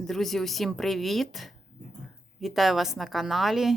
Друзі, усім привіт! Вітаю вас на каналі.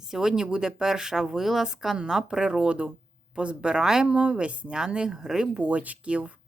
Сьогодні буде перша вилазка на природу. Позбираємо весняних грибочків.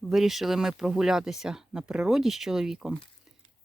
Вирішили ми прогулятися на природі з чоловіком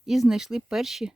і знайшли перші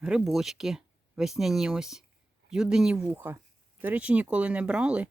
грибочки весняні ось, юдині вуха. До речі, ніколи не брали.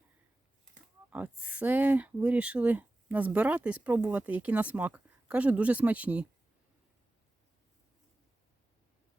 А це вирішили назбирати і спробувати, які на смак. Кажуть, дуже смачні.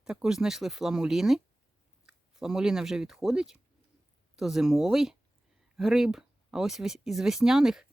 Також знайшли фламуліни. Фламуліна вже відходить. То зимовий гриб. А ось із весняних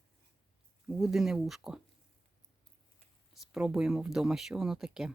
гудине вушко. Спробуємо вдома, що воно таке.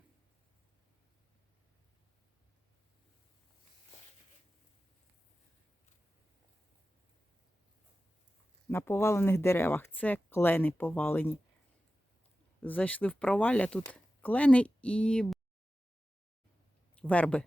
На повалених деревах. Це клени повалені. Зайшли в провалля, тут клени і верби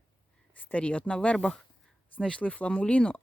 старі. От на вербах знайшли фламуліну,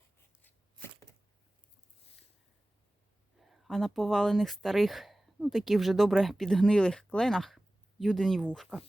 а на повалених старих, ну таких вже добре підгнилих кленах юдині вушка.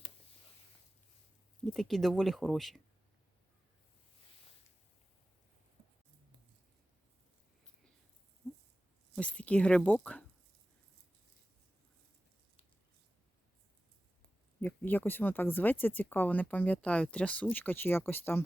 І такі доволі хороші. Ось такий грибок. Як, якось воно так зветься цікаво, не пам'ятаю, трясучка чи якось там.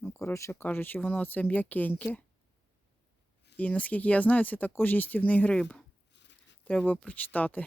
Ну, коротше кажучи, воно це м'якеньке. І наскільки я знаю, це також їстівний гриб. Треба прочитати.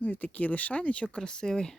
Ну і такий лишайничок красивий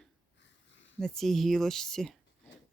на цій гілочці.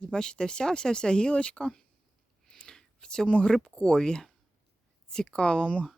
Бачите, вся-вся-вся гілочка в цьому грибкові цікавому.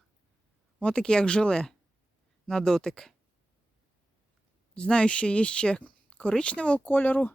Ось таке, як желе на дотик. Знаю, що є ще коричневого кольору,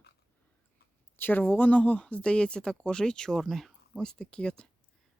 червоного, здається, також, і чорний. Ось такий от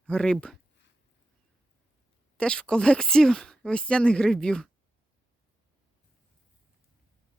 гриб. Теж в колекцію весняних грибів.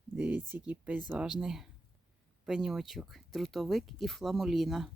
Дивіться, який пейзажний пеньочок, трутовик і фламуліна.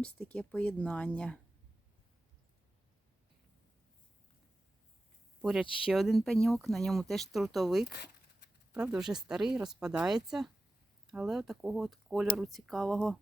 Ось таке поєднання. Поряд ще один пеньок, на ньому теж трутовик. Правда, вже старий, розпадається, але такого от кольору цікавого.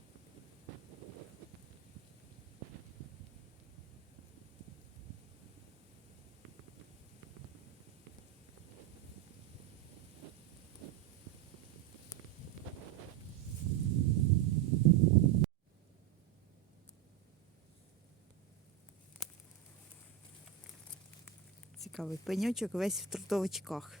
Цікавий пеньочок весь в трутовичках.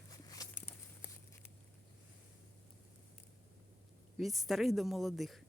Від старих до молодих.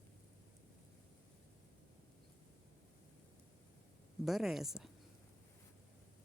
Береза.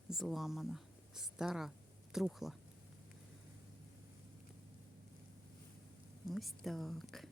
Зламана, стара, трухла. Ось так.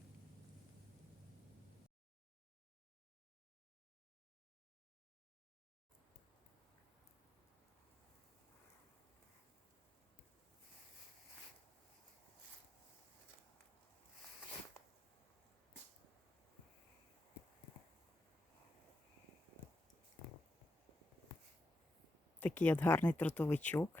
Такий от гарний тротовичок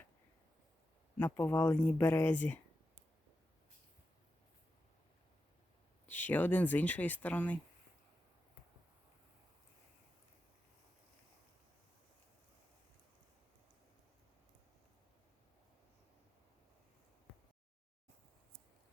на поваленій березі. Ще один з іншої сторони.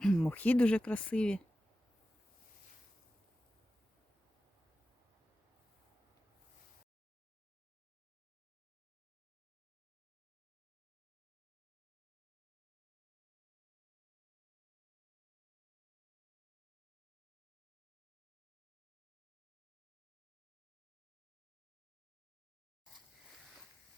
Мохи дуже красиві.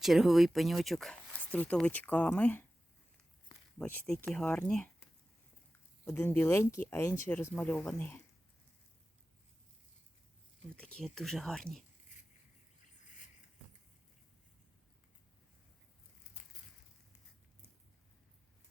Черговий пеньочок трутовичками. Бачите, які гарні. Один біленький, а інший розмальований. Ось такі дуже гарні.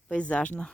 Пейзажно.